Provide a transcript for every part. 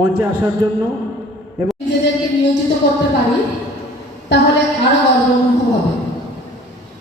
মঞ্চে আসার জন্য এবং নিজেদেরকে নিয়োজিত করতে পারি তাহলে আরও গর্ব অনুভব হবে।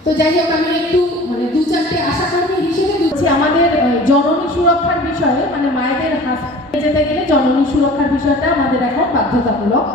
তো যাই হোক আমি একটু মানে দু চারটে আশা কর্মী হিসেবে বলছি আমাদের জননী সুরক্ষার বিষয়ে মানে মায়েদের হাসপাতালে যেতে গেলে জননী সুরক্ষার বিষয়টা আমাদের এখন বাধ্যতামূলক।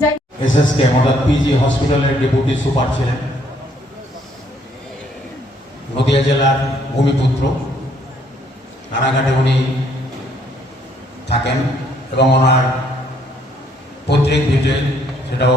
যাই এসএসকে অর্থাৎ পিজি হসপিটালের ডেপুটি সুপার ছিলেন। নদিয়া জেলার ভূমিপুত্র। রানাঘাটে উনি থাকেন। এবং ওনার পৈতৃক ভিটে সেটাও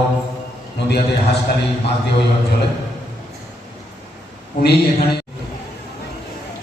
নদিয়াতে হাসখালি মাঝদি ওই অঞ্চলে। উনি এখানে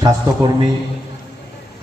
স্বাস্থ্যকর্মী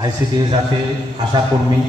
আইসিডিএস আছে, আশাকর্মী,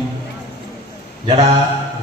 যারা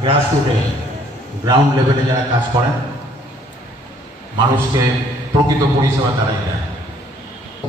গ্রাসরুটে গ্রাউন্ড লেভেলে যারা কাজ করেন, মানুষকে প্রকৃত পরিষেবা তারাই দেয়।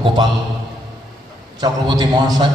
গোপাল চক্রবর্তী মহাশয়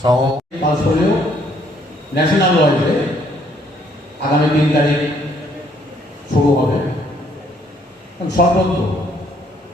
সহ ন্যাশনাল ওয়াইডে আগামী তিন তারিখ শুরু হবে। সর্বত্র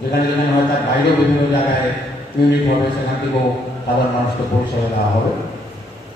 যেখানে যেখানে হয় তার বাইরেও বিভিন্ন জায়গায় ইউনিট হবে সেখান থেকেও সাধারণ মানুষকে পরিষেবা দেওয়া হবে।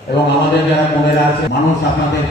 এবং আমাদের যারা বোনেরা আছে, মানুষ আপনাদের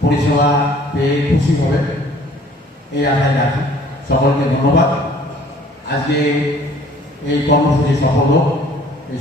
পরিষেবা পেয়ে খুশি হবে। এই আশায় রাখি। সকলকে ধন্যবাদ। আজকে এই কর্মসূচি সফল হোক। এই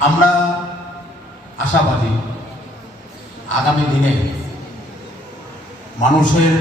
আমরা আশাবাদী আগামী দিনে মানুষের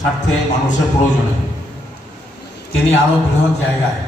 স্বার্থে মানুষের প্রয়োজনে তিনি আরও বৃহৎ জায়গায়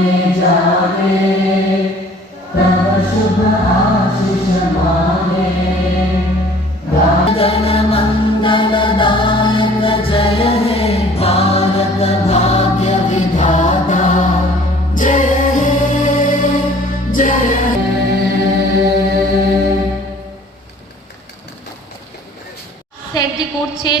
যে করছেন,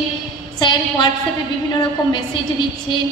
স্যার হোয়াটসঅ্যাপে বিভিন্ন রকম মেসেজ দিচ্ছেন,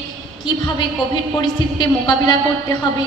কীভাবে কোভিড পরিস্থিতিতে মোকাবিলা করতে হবে।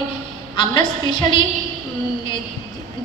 আমরা স্পেশালি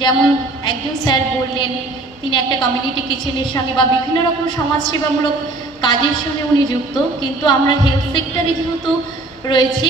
যেমন একজন স্যার বললেন, তিনি একটা কমিউনিটি কিচেনের সঙ্গে বা বিভিন্ন রকম সমাজসেবামূলক কাজের সঙ্গে উনি যুক্ত, কিন্তু আমরা হেলথ সেক্টরে যেহেতু রয়েছি,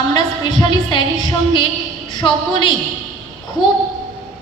আমরা স্পেশালি স্যারের সঙ্গে সকলেই খুব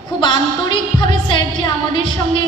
খুব আন্তরিকভাবে স্যার যে আমাদের সঙ্গে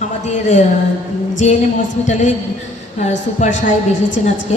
আমাদের জে জেএনএম হসপিটালে আহ, সুপার সাহেব এসেছেন আজকে।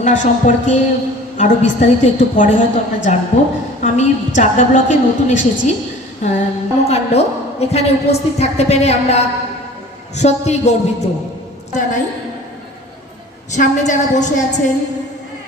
ওনার সম্পর্কে আরও বিস্তারিত একটু পরে হয়তো আমরা জানব। আমি চাকদা ব্লকে নতুন এসেছি। কর্মকাণ্ড এখানে উপস্থিত থাকতে পেরে আমরা সত্যিই গর্বিত। জানাই সামনে যারা বসে আছেন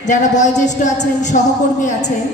যারা বয়োজ্যেষ্ঠ আছেন সহকর্মী আছেন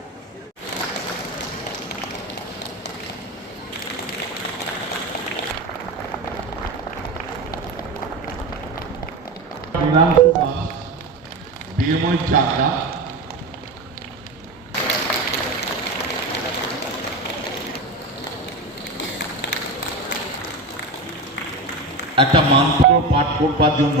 একটা মন্ত্র পাঠ করবার জন্য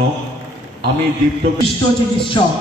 আমি দীপ্ত বিশিষ্ট চিকিৎসক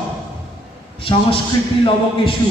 সংস্কৃতি লবকেশু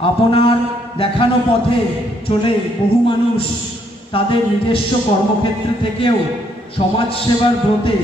আপনার দেখানো পথে চলে বহু মানুষ তাদের নিজস্ব কর্মক্ষেত্র থেকেও সমাজসেবার ব্রতে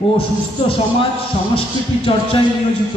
ও সুস্থ সমাজ সংস্কৃতি চর্চায় নিয়োজিত।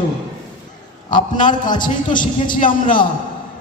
আপনার কাছেই তো শিখেছি আমরা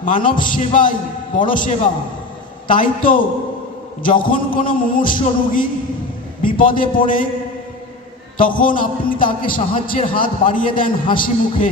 মানব সেবাই বড় সেবা। তাই তো যখন কোনো মুমূর্ষ রোগী বিপদে পড়ে, তখন আপনি তাকে সাহায্যের হাত বাড়িয়ে দেন হাসি মুখে।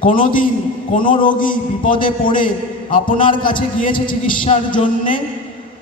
কোনো দিন কোনো রোগী বিপদে পড়ে আপনার কাছে গিয়েছে চিকিৎসার জন্যে,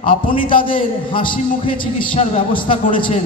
আপনি তাদের হাসি মুখে চিকিৎসার ব্যবস্থা করেছেন।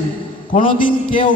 কোনো দিন কেউ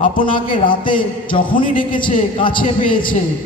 আপনাকে রাতে যখনই ডেকেছে, কাছে পেয়েছে।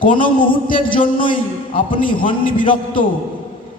কোনো মুহূর্তের জন্যই আপনি হননি বিরক্ত।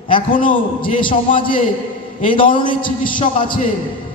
এখনও যে সমাজে এই ধরনের চিকিৎসক আছে,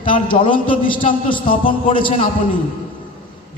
তার জ্বলন্ত দৃষ্টান্ত স্থাপন করেছেন আপনি।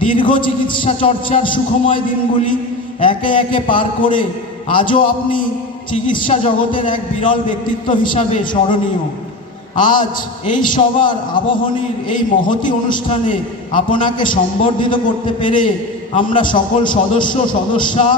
দীর্ঘ চিকিৎসা চর্চার সুখময় দিনগুলি একে একে পার করে আজও আপনি চিকিৎসা জগতের এক বিরল ব্যক্তিত্ব হিসাবে স্মরণীয়। আজ এই সবার আবহনীর এই মহতি অনুষ্ঠানে আপনাকে সম্বর্ধিত করতে পেরে আমরা সকল সদস্য, সদস্যা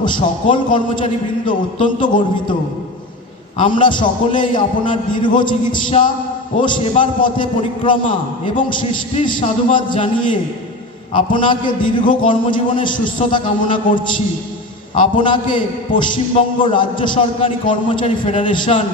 ও সকল কর্মচারীবৃন্দ অত্যন্ত গর্বিত। আমরা সকলেই আপনার দীর্ঘ চিকিৎসা ও সেবার পথে পরিক্রমা এবং সৃষ্টির সাধুবাদ জানিয়ে আপনাকে দীর্ঘ কর্মজীবনের সুস্থতা কামনা করছি। আপনাকে পশ্চিমবঙ্গ রাজ্য সরকারি কর্মচারী ফেডারেশন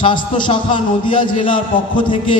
স্বাস্থ্য শাখা নদিয়া জেলার পক্ষ থেকে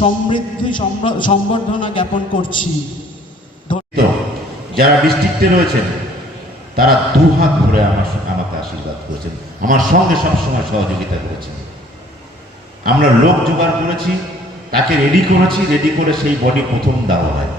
সমৃদ্ধি সম্বর্ধনা জ্ঞাপন করছি। যারা ডিস্ট্রিক্টে রয়েছেন, তারা দু হাত ভরে আমার আমাকে আশীর্বাদ করেছেন। আমার সঙ্গে সবসময় সহযোগিতা করেছেন। আমরা লোক জোগাড় করেছি, তাকে রেডি করেছি রেডি করে সেই বডি প্রথম দাহ হয়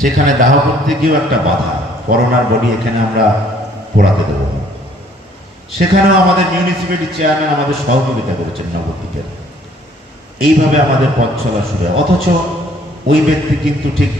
সেখানে দাহ করতে গিয়েও একটা বাধা করোনার বডি এখানে আমরা পোড়াতে দেবো না। সেখানেও আমাদের মিউনিসিপ্যালিটি চেয়ারম্যান আমাদের সহযোগিতা করেছেন নবদ্বীপের এইভাবে আমাদের পথ চলা শুরু হয়। অথচ ওই ব্যক্তি কিন্তু ঠিক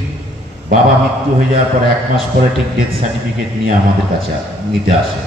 বাবা মৃত্যু হয়ে যাওয়ার পরে এক মাস পরে ঠিক ডেথ সার্টিফিকেট নিয়ে আমাদের কাছে নিতে আসে।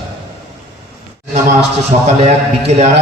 নামা আসছে সকালে এক, বিকেলে আর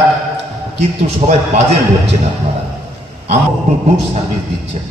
কিন্তু সবাই বাজে বলছেন আপনারা। আমার একটু গুড সার্ভিস দিচ্ছেন।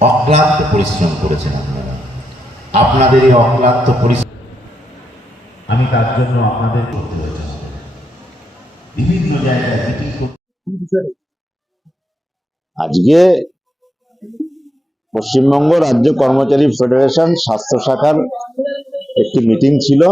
অক্লান্ত পরিশ্রম করেছেন আপনারা। আপনাদের এই অক্লান্ত পরিশ্রম আমি তার জন্য আপনাদের করতে হয়েছে। বিভিন্ন জায়গায় মিটিং আজকে পশ্চিমবঙ্গ রাজ্য কর্মচারী ফেডারেশন স্বাস্থ্য শাখার একটি মিটিং ছিল,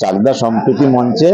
চাকদা সম্প্রীতি মঞ্চে।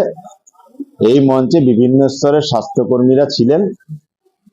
এই মঞ্চে বিভিন্ন স্তরের স্বাস্থ্যকর্মীরা ছিলেন।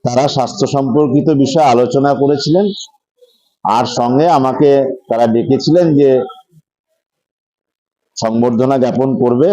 তারা স্বাস্থ্য সম্পর্কিত বিষয়ে আলোচনা করেছিলেন। আর সঙ্গে আমাকে তারা ডেকেছিলেন যে সংবর্ধনা জ্ঞাপন করবে।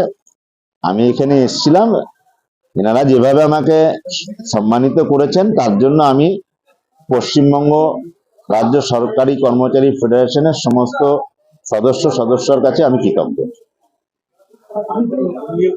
আমি এখানে এসেছিলাম। এনারা যেভাবে আমাকে সম্মানিত করেছেন তার জন্য আমি পশ্চিমবঙ্গ রাজ্য সরকারি কর্মচারী ফেডারেশনের সমস্ত সদস্য সদস্যর কাছে আমি কৃতজ্ঞ।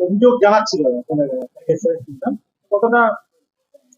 অভিযোগ জানাচ্ছিল কতটা?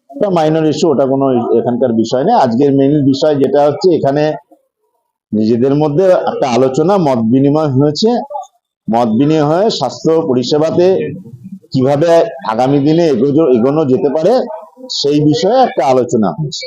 ওটা মাইনর ইস্যু ওটা কোনো এখানকার বিষয় নেই আজকের মেইন বিষয় যেটা হচ্ছে এখানে নিজেদের মধ্যে একটা আলোচনা মত বিনিময় হয়েছে। মত বিনিময় হয়ে স্বাস্থ্য পরিষেবাতে কীভাবে আগামী দিনে এগোনো যেতে পারে সেই বিষয়ে একটা আলোচনা হয়েছে।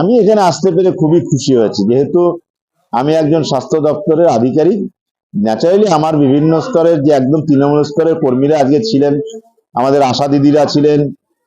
আমি এখানে আসতে পেরে খুবই খুশি হয়েছি। যেহেতু আমি একজন স্বাস্থ্য দপ্তরের আধিকারিক ন্যাচারালি আমার বিভিন্ন স্তরের যে একদম তৃণমূল স্তরের কর্মীরা আজকে ছিলেন আমাদের আশা দিদিরা ছিলেন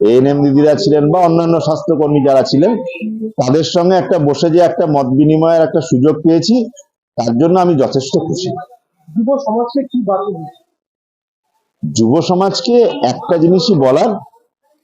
এএনএম দিদিরা ছিলেন বা অন্যান্য স্বাস্থ্যকর্মী যারা ছিলেন তাদের সঙ্গে একটা বসে যে একটা মত বিনিময়ের একটা সুযোগ পেয়েছি তার জন্য আমি যথেষ্ট খুশি। যুব সমাজকে কি বার্তা যুব সমাজকে একটা জিনিসই বলার,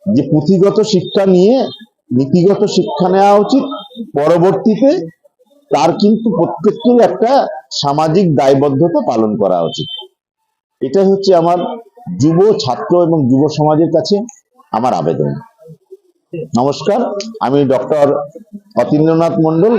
যে পুঁথিগত শিক্ষা নিয়ে নীতিগত শিক্ষা নেওয়া উচিত, পরবর্তীতে তার কিন্তু প্রত্যেককেই একটা সামাজিক দায়বদ্ধতা পালন করা উচিত। এটাই হচ্ছে আমার যুব ছাত্র এবং যুব সমাজের কাছে আমার আবেদন। নমস্কার, আমি ডক্টর অতীন্দ্রনাথ মন্ডল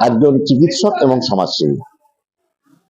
একজন চিকিৎসক এবং সমাজসেবী।